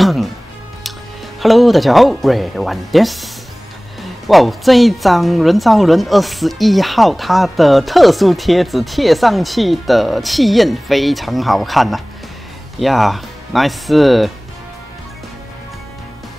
Hello，大家好，Red One this。哇哦，这一张人造人二十一号，它的特殊贴纸贴上去的气焰非常好看呐！呀，nice。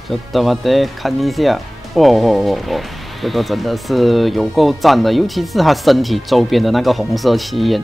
就他妈的看一下，哦哦哦哦，这个真的是有够赞的，尤其是它身体周边的那个红色气焰，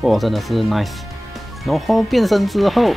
哇，真的是 nice。然后变身之后。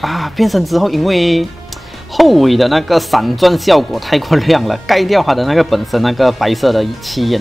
啊！变身之后，因为后尾的那个闪钻效果太过亮了，盖掉它的那个本身那个白色的气焰。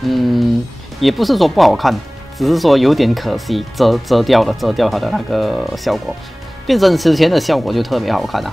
嗯，也不是说不好看，只是说有点可惜，遮遮掉了，遮掉它的那个效果。变身之前的效果就特别好看啊！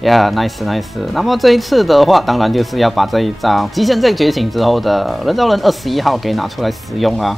呀，nice nice。那么这一次的话，当然就是要把这一张极限在觉醒之后的人造人二十一号给拿出来使用啊！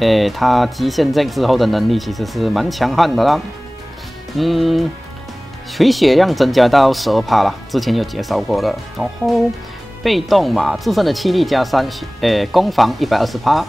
诶，它极限在之后的能力其实是蛮强悍的啦。嗯，回血量增加到十二帕了，之前有介绍过的。然后被动嘛，自身的气力加三，诶，攻防一百二十帕。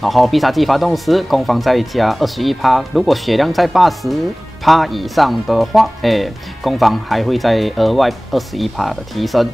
然后必杀技发动时，攻防再加二十一帕。如果血量在八十帕以上的话，诶，攻防还会再额外二十一帕的提升。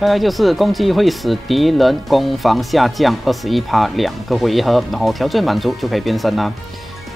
再来就是攻击会使敌人攻防下降二十一帕，两个回合，然后条件满足就可以变身啦。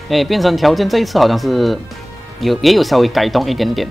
诶，变身条件这一次好像是。有也有稍微改动一点点，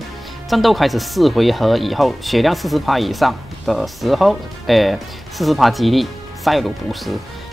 战斗开始四回合以后，血量四十趴以上的时候，诶，四十趴激励赛鲁布斯。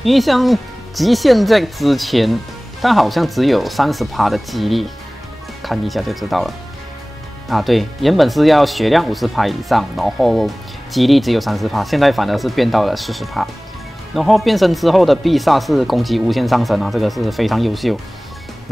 因为像极限在之前，它好像只有三十趴的激励，看一下就知道了。啊，对，原本是要血量五十趴以上，然后激励只有三十趴，现在反而是变到了四十趴。然后变身之后的必杀是攻击无限上升啊，这个是非常优秀。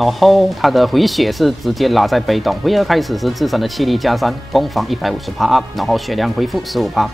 然后它的回血是直接拉在被动，回合开始时自身的气力加三，攻防一百五十帕 up，然后血量恢复十五帕。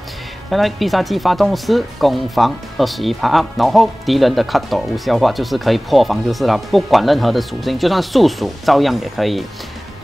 再来必杀技发动时，攻防二十一帕 up，然后敌人的 cut 无效化就是可以破防就是了，不管任何的属性，就算速鼠照样也可以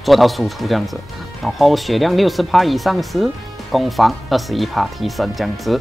做到输出这样子。然后血量六十帕以上时，攻防二十一帕提升这样子。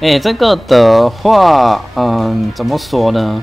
哎，这个的话，嗯，怎么说呢？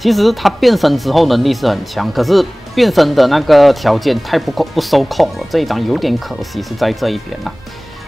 其实他变身之后能力是很强，可是变身的那个条件太不控不受控了，这一张有点可惜是在这一边啦。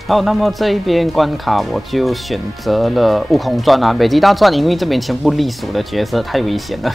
好，那么这一边关卡我就选择了悟空传啊，北极大传，因为这边全部隶属的角色太危险了，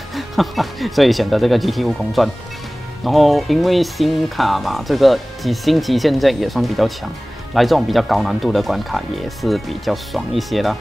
所以选择这个 GT 悟空传。然后因为新卡嘛，这个极新极现在也算比较强，来这种比较高难度的关卡也是比较爽一些啦。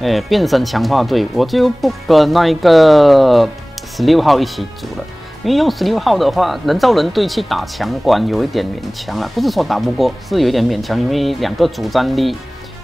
哎，变身强化队，我就不跟那一个十六号一起组了，因为用十六号的话，人造人队去打强关有一点勉强了，不是说打不过，是有一点勉强，因为两个主战力，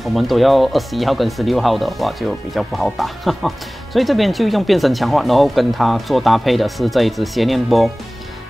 我们都要二十一号跟十六号的话就比较不好打，哈 哈所以这边就用变身强化，然后跟他做搭配的是这一只邪念波。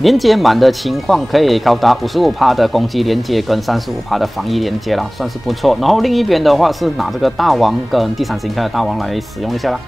连接满的情况可以高达五十五帕的攻击连接跟三十五帕的防御连接啦，算是不错。然后另一边的话是拿这个大王跟第三形态的大王来使用一下啦，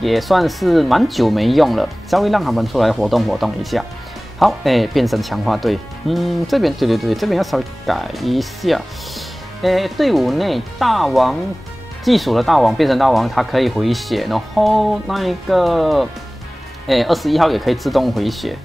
也算是蛮久没用了，稍微让他们出来活动活动一下。好，哎，变身强化队，嗯，这边对对对，这边要稍微改一下。哎，队伍内大王技术的大王变成大王，它可以回血，然后那一个，哎，二十一号也可以自动回血。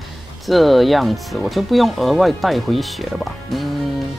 这样子我就不用额外带回血了吧？嗯，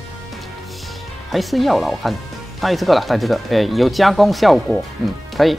还是要了。我看带这个了，带这个，哎，有加工效果，嗯，可以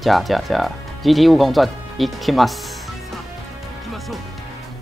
加加加。GT 悟空传一 kimas，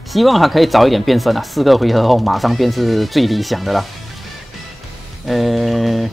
希望它可以早一点变身啊！四个回合后马上变是最理想的了。呃，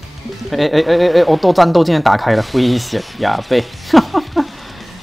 哎哎哎哎哎，我多战斗竟然打开了，危险呀贝！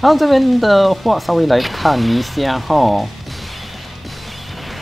然后 这边的话稍微来看一下哈。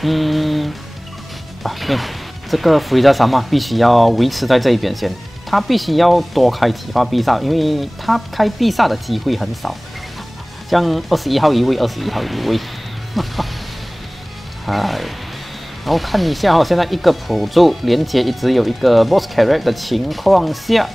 嗯，啊，这个弗利在什么？必须要维持在这一边先。他必须要多开几发必杀，因为他开必杀的机会很少。像二十一号一位，二十一号一位。哈嗨，然后看一下哈，现在一个辅助连接一直有一个 boss carry 的情况下，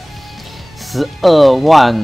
十二万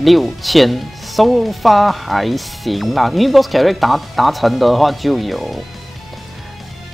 六千收发还行啦。因为 boss carry 达达成的话就有。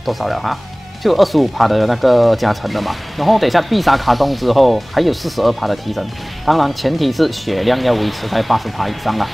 多少了哈？就二十五趴的那个加成的嘛。然后等一下必杀卡动之后，还有四十二趴的提升。当然前提是血量要维持在八十趴以上啦。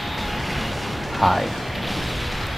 嗨，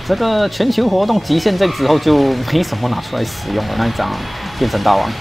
这个全球活动极限这之后就没什么拿出来使用了。那一张变身大王，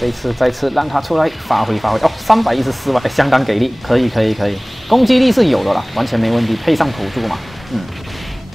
这次再次让他出来发挥发挥哦，三百一十四万，相当给力，可以可以可以，攻击力是有的啦，完全没问题，配上辅助嘛，嗯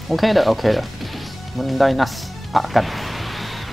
，OK 的 OK 的，蒙代纳斯啊干，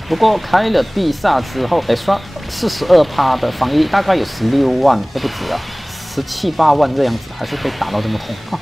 不过开了必杀之后，extra 四十二趴的防御大概有十六万都，不止啊，十七八万这样子，还是被打到这么痛啊。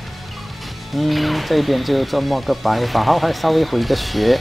嗯，这边就这么个摆法，好，还稍微回个血，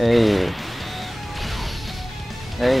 哎。哎，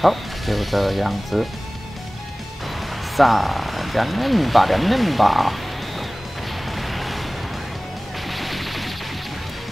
好，就这样子，撒两嫩吧，两嫩吧。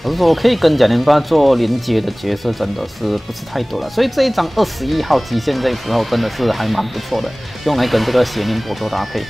我是说，可以跟贾连巴做连接的角色，真的是不是太多了。所以这一张二十一号极限这时候真的是还蛮不错的，用来跟这个邪灵波做搭配，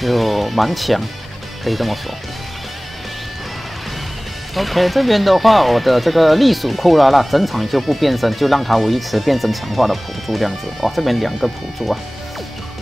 就蛮强，可以这么说。OK，这边的话，我的这个隶属库拉拉整场就不变身，就让它维持变身强化的辅助这样子。哇，这边两个辅助啊！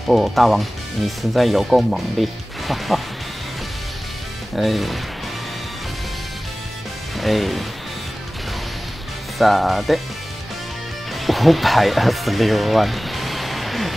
哦，大王，你实在有够猛力！哈哈。哎，哎，咋的？五百二十六万，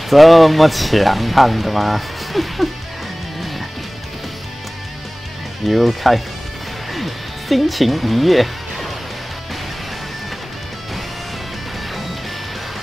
这么强悍的吗？又开。心情愉悦，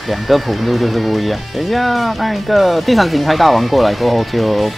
两个普度就是不一样。等一下，那一个第三形态大王过来过后，就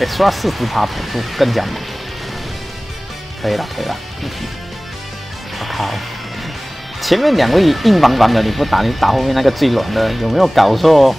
extra 四十趴普度更加猛。可以了，可以了。好，前面两位硬邦邦的，你不打，你打后面那个最软的，有没有搞错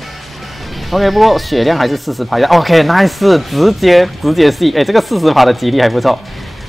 ？OK，不过血量还是四十趴。OK，nice，直接直接吸。哎，这个四十趴的几率还不错。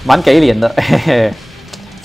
蛮给脸的，嘿嘿，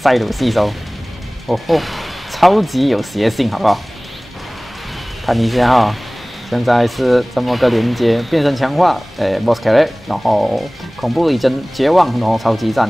塞鲁吸收，哦吼，超级有邪性，好不好？看一下哈，现在是这么个连接，变身强化，诶，boss carry，然后恐怖已真绝望，然后超级战，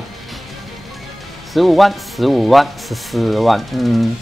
十五万，十五万，十四万，嗯，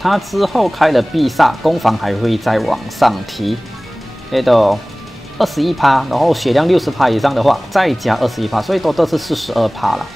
他之后开了必杀，攻防还会再往上提，那个。二十一趴，然后血量六十趴以上的话，再加二十一趴，所以多的是四十二趴了。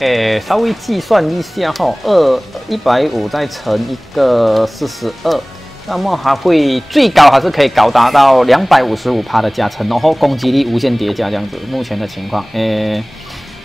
诶，稍微计算一下哈，二一百五再乘一个四十二，那么还会最高还是可以搞达到两百五十五趴的加成，然后攻击力无限叠加这样子。目前的情况，诶，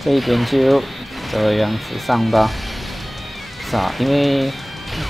这一边就这样子上吧，是啊，因为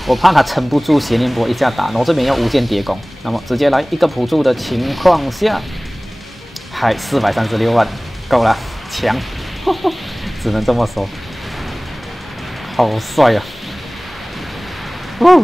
我怕他撑不住邪念波一下打，然后这边要无限叠攻，那么直接来一个辅助的情况下。嗨，四百三十六万，够了，强，只能这么说，好帅啊！哦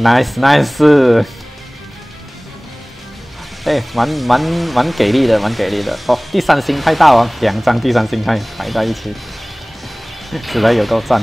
，nice nice，哎，蛮蛮蛮给力的，蛮给力的哦。第三星态大王，两张第三星态摆在一起，实在有够赞，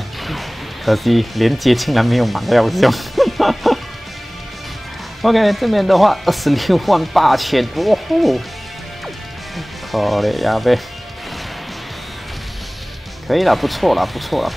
可惜连接竟然没有满要用。OK，这边的话二十六万八千，哇吼！好嘞，亚贝，可以了，不错了，不错了，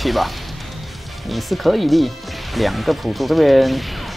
去吧，你是可以的。两个辅助这边，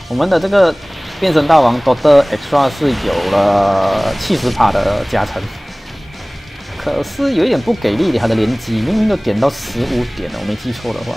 我们的这个变身大王多的 extra 是有了七十趴的加成，可是有一点不给力的，他的连击明明都点到十五点了，我没记错的话。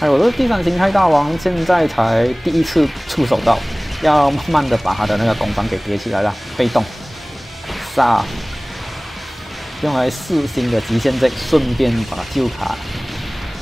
哎，我的第三形态大王现在才第一次出手到。要慢慢的把他的那个攻防给叠起来了，被动杀，用来四星的极限阵，顺便把旧卡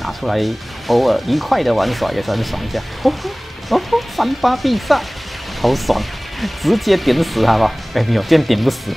拿出来，偶尔愉快的玩耍也算是爽一下。哦哦，三八必杀，好爽，直接点死他吧！哎，没有，这样点不死。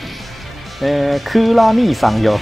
呃，克拉密上哟，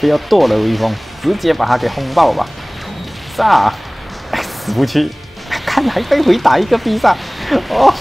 不要剁了威风，直接把他给轰爆吧！杀，死不去。看，来被回打一个必杀，哦，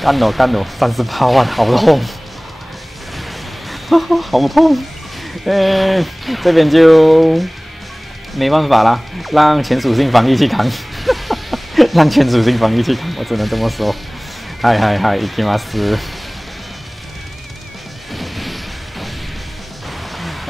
干了干了，三十八万，好痛，好痛，呃，这边就没办法啦，让全属性防御去扛，让全属性防御去扛，我只能这么说，嗨嗨嗨，一起马斯。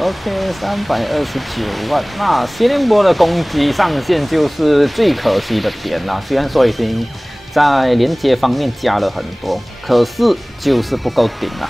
OK，三百二十九万。那邪灵波的攻击上限就是最可惜的点啦。虽然说已经在连接方面加了很多，可是就是不够顶啊。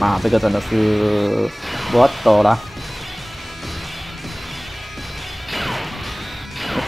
那这个真的是我懂了。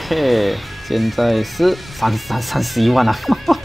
OK，现在是三三三十一万啊，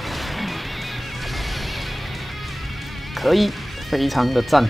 可以，非常的赞。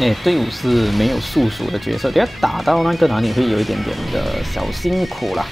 哎，队伍是没有速属的角色，等下打到那个哪里会有一点点的小辛苦啦。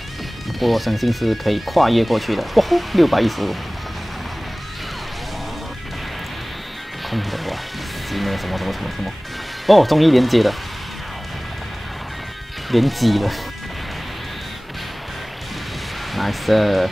不过相信是可以跨越过去的。哇吼，六百一十五，看的哇，什么什么什么什么什么？哦，终于连接了，连击了，nice。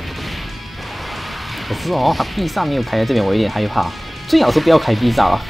可是哦，他必杀没有开在这边，我有点害怕。最好是不要开必杀啊！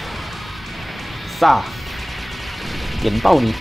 杀，点爆你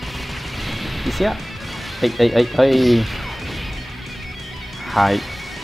一下！哎哎哎哎！还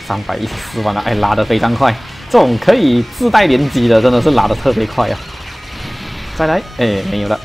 三百一十四万了，哎，拉的非常快，这种可以自带连击的，真的是拉的特别快啊！再来，哎，没有了，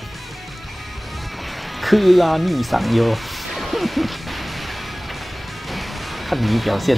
克拉逆闪哟，看你表现。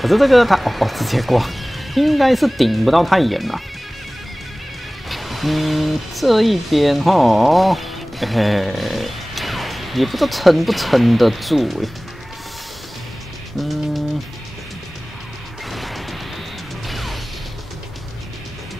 可是这个他哦哦，直接挂，应该是顶不到太远了。嗯，这一边哦，嘿，也不知道撑不撑得住哎。嗯，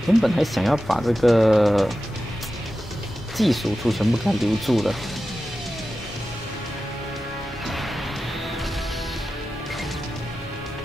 原本还想要把这个技术图全部给留住了，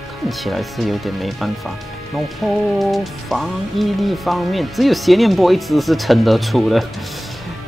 看起来是有点没办法。然后防御力方面，只有邪念波一直是撑得住的。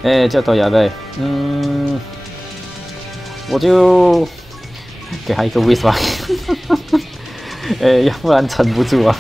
哎，叫豆芽呗，嗯，我就。给他一个 w i s 吧，哎，要不然撑不住啊！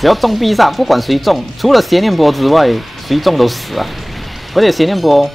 只要中必杀，不管谁中，除了邪念波之外，谁中都死啊！而且邪念波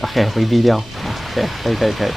，OK，回避掉，OK，可以可以可以，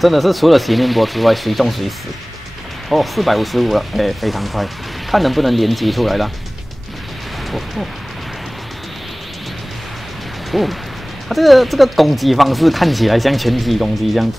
真的是除了邪念波之外，谁中谁死。哦，四百五十五了，哎，非常快，看能不能连击出来了。哦哦。哦。他这个这个攻击方式看起来像拳击攻击这样子，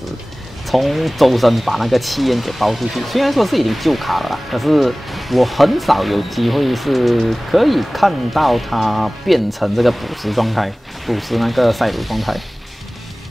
从周身把那个气焰给包出去。虽然说是已经旧卡了啦，可是我很少有机会是可以看到它变成这个捕食状态，捕食那个赛鲁状态。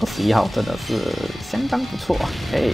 二十一号真的是相当不错啊！哎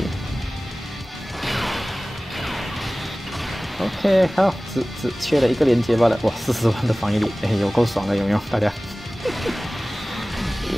，OK，好，只只缺了一个连接罢了。哇，四十万的防御力，哎，有够爽的，有没有大家？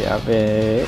呀呗，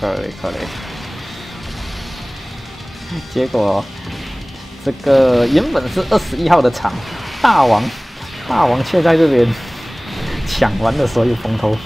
可以可以。结果这个原本是二十一号的场，大王大王却在这边 抢完了所有风头，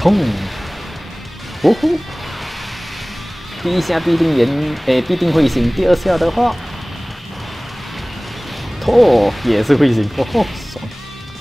砰！呜呼！第一下必定连，诶，必定会醒。第二下的话，哦，也是会醒，哦，爽，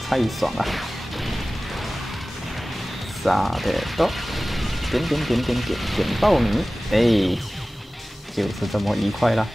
太爽了。杀的到，点点点点点点爆你，哎，就是这么愉快了。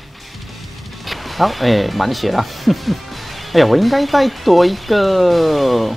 好，哎，满血了。哎呀，我应该再多一个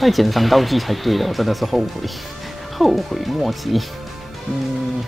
再减伤道具才对的，我真的是后悔，后悔莫及。嗯，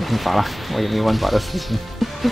没办法了，我也没办法的事情。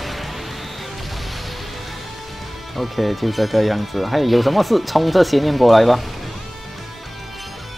OK，就这个样子。还有有什么事，冲这些念波来吧。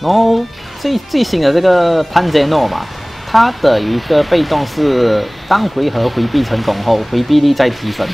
然后最最新的这个潘杰诺嘛，它的一个被动是当回合回避成功后，回避力再提升，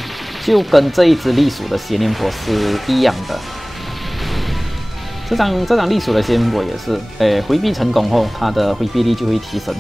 就跟这一只隶属的邪念波是一样的。这张这张隶属的邪念波也是，诶，回避成功后，它的回避力就会提升，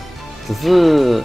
只是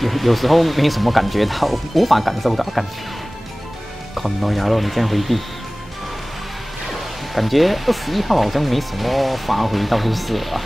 有有时候没什么感觉到，无法感受到感觉。看到亚肉，你这样回避，感觉二十一号好像没什么发挥到就是了。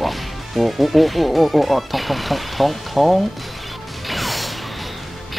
哇，我我我我我我我痛痛痛痛痛！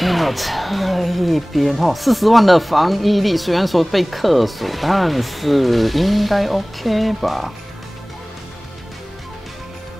那这一边哈，四十万的防御力，虽然说被克数，但是应该 OK 吧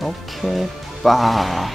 ？OK 吧？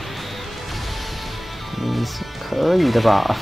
你是可以的吧？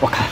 我看，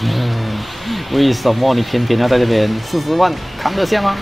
为什么你偏偏要在这边？四十万扛得下吗？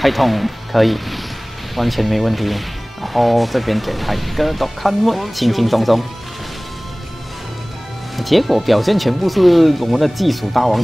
太痛，可以，完全没问题。然后这边给他一个刀砍木，轻轻松松。结果表现全部是我们的技术大王。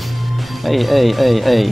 哎哎哎哎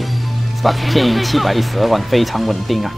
，Sparking 七百一十二万，非常稳定啊。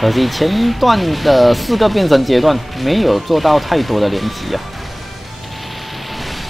可惜前段的四个变身阶段没有做到太多的连击啊，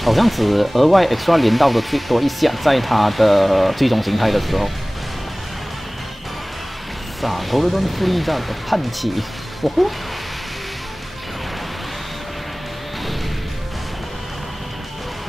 好像只额外 extra 连到的最多一下，在他的最终形态的时候。洒头的盾负力战的叛起，哦吼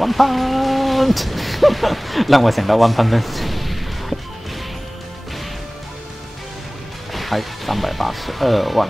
！One punch，让我想到 One punch。才三百八十二万，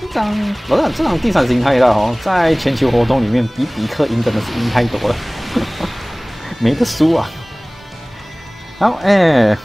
这张不是这张第三形态的哦，在全球活动里面比比克赢真的是赢太多了，没得输啊！好，哎，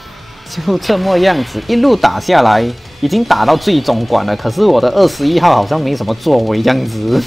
就这么样子一路打下来，已经打到最终关了。可是我的二十一号好像没什么作为，这样子，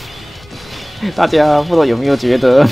大家不知道有没有觉得？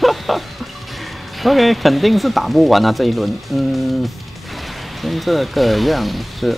OK，肯定是打不完啊这一轮，嗯，先这个样子。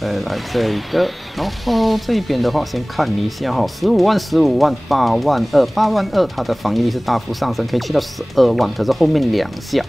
再来这一个，然后这边的话，先看一下哈，十五万、十五万、八万二、八万二，它的防御力是大幅上升，可以去到十二万。可是后面两下，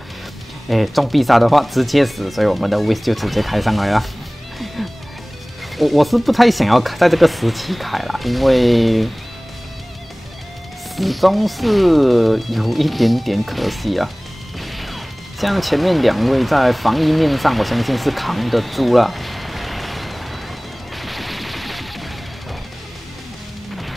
哎，中必杀的话直接死，所以我们的 Wish 就直接开上来了。我我是不太想要在这个时期开啦，因为始终是有一点点可惜啊。像前面两位在防御面上，我相信是扛得住了。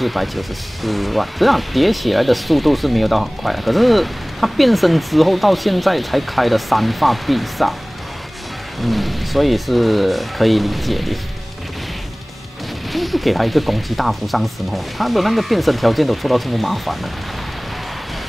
四百九十四万，这样叠起来的速度是没有到很快的。可是他变身之后到现在才开了三发必杀，嗯，所以是可以理解的。就不给他一个攻击大幅上升哦，他的那个变身条件都做到这么麻烦了，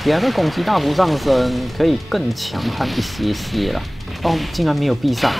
给他个攻击大幅上升可以更强悍一些些了。哦，竟然没有必杀，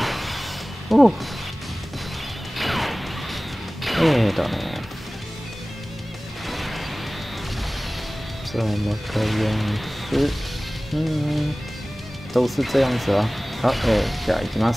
哦，哎的。这么个样子，嗯，都是这样子啊。好，哎，下一个吗？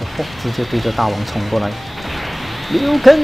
哦，直接对着大王冲过来，刘坑，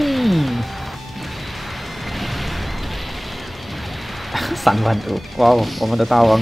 三万多，哇哦，我们的大王，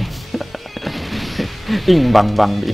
硬邦邦的。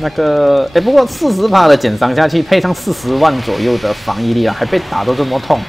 那个，哎，不过四十趴的减伤下去，配上四十万左右的防御力啊，还被打到这么痛。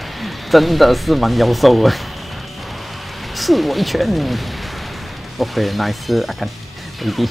真的是蛮妖兽的，刺我一拳。OK，nice，I can，baby。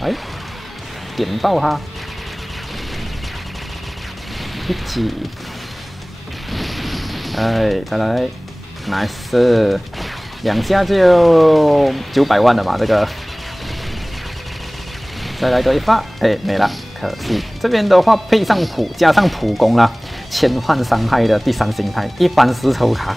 哎，点到他，一起。哎，再来，nice，两下就九百万了吧？这个，再来多一发，哎，没了，可惜。这边的话配上普，加上普攻了。千万伤害的第三形态，一般石头卡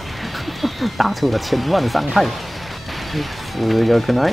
打出了千万伤害，四个可能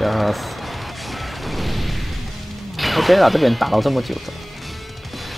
，yes。OK 了，这边打到这么久的，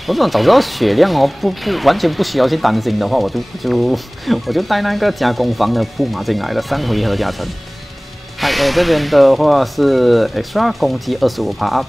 我早知道血量哦，不不完全不需要去担心的话，我就就 我就带那个加攻防的布马进来了，三回合加成。哎，这边的话是 extra 攻击二十五帕 up。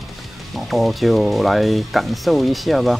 然后就来感受一下吧。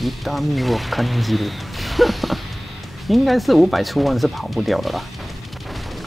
一大米我看见了，应该是五百出万是跑不掉的啦。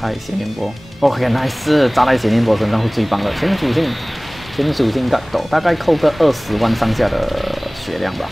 开血念波，OK，nice，扎在血念波身上是最棒的。全属性，全属性干斗，大概扣个二十万上下的血量吧。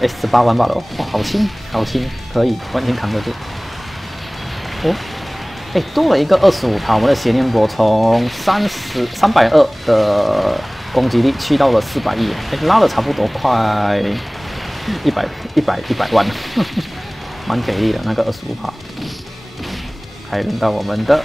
哎，十八万罢了，哇，好轻，好轻，可以完全扛得住。哦。哎，多了一个二十五塔，我们的邪念波从三十三百二的攻击力去到了四百亿，哎，拉了差不多快一百一百一百万了，蛮给力的那个二十五塔。还轮到我们的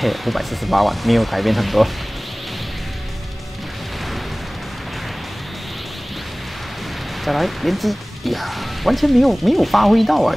嘿五百四十八万，没有改变很多。再来连击，呀，完全没有没有发挥到啊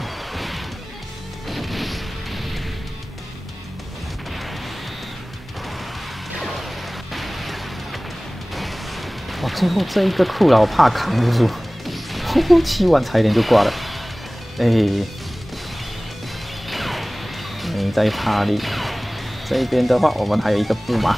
啊。最后这一个库老怕扛不住，呼呼七万差一点就挂了。哎，没在怕力。这边的话，我们还有一个布马。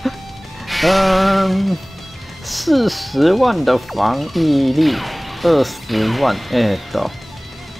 嗯，四十万的防御力，二十万，哎走，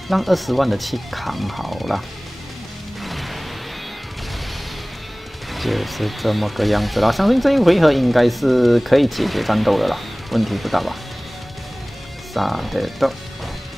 让二十万的去扛好了，就是这么个样子了。相信这一回合应该是可以解决战斗的啦，问题不大吧？杀得到，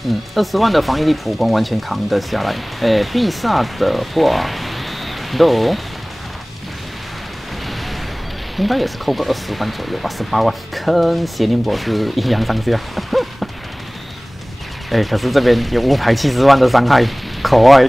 嗯，二十万的防御力普攻完全扛得下来。哎，必杀的话，都。应该也是扣个二十万左右吧，十八万，跟邪灵博士阴阳上下。哎，可是这边有五百七十万的伤害，可爱。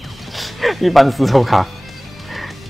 一般石头卡。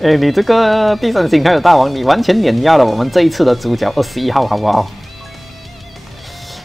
哎，你这个第三形态的大王，你完全碾压了我们这一次的主角二十一号，好不好？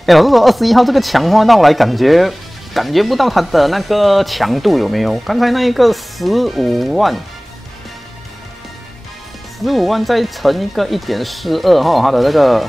哎，老实说，二十一号这个强化到来，感觉感觉不到它的那个强度有没有？刚才那一个十五万。十五万再乘一个一点四二哈，它的那个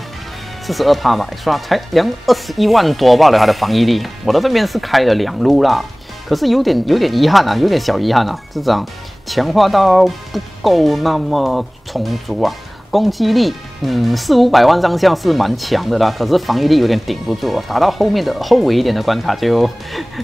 四十二帕买刷才两二十一万多罢了，它的防御力。我的这边是开了两路啦，可是有点有点遗憾啊，有点小遗憾啊，这张强化到不够那么充足啊。攻击力嗯四五百万上下是蛮强的啦，可是防御力有点顶不住啊，打到后面的后尾一点的关卡就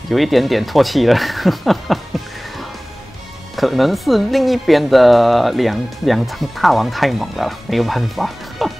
有一点点唾弃了。可能是另一边的两两张大王太猛了，没有办法。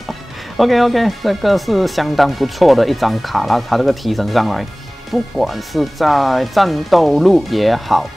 OK OK，这个是相当不错的一张卡了，它这个提升上来，不管是在战斗路也好，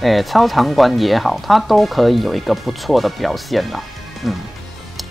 哎，超长关也好，它都可以有一个不错的表现啦。嗯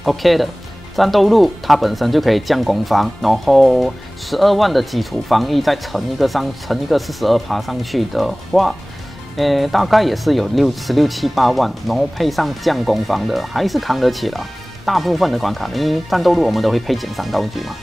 ，OK 的，战斗路它本身就可以降攻防，然后十二万的基础防御再乘一个上乘一个四十二爬上去的话。诶，大概也是有六十六七八万，然后配上降攻防的，还是扛得起了。大部分的关卡，因为战斗路我们都会配减伤道具嘛，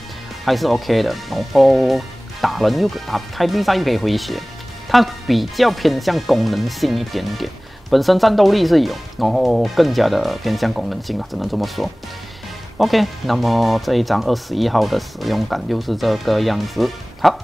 还是 OK 的。然后打人又打开必杀又可以回血，它比较偏向功能性一点点。本身战斗力是有，然后更加的偏向功能性了，只能这么说。OK，那么这一张二十一号的使用感就是这个样子。好，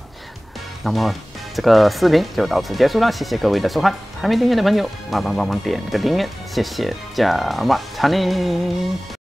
那么。这个视频就到此结束了，谢谢各位的收看。还没订阅的朋友，麻烦帮忙点个订阅，谢谢，加码，查你。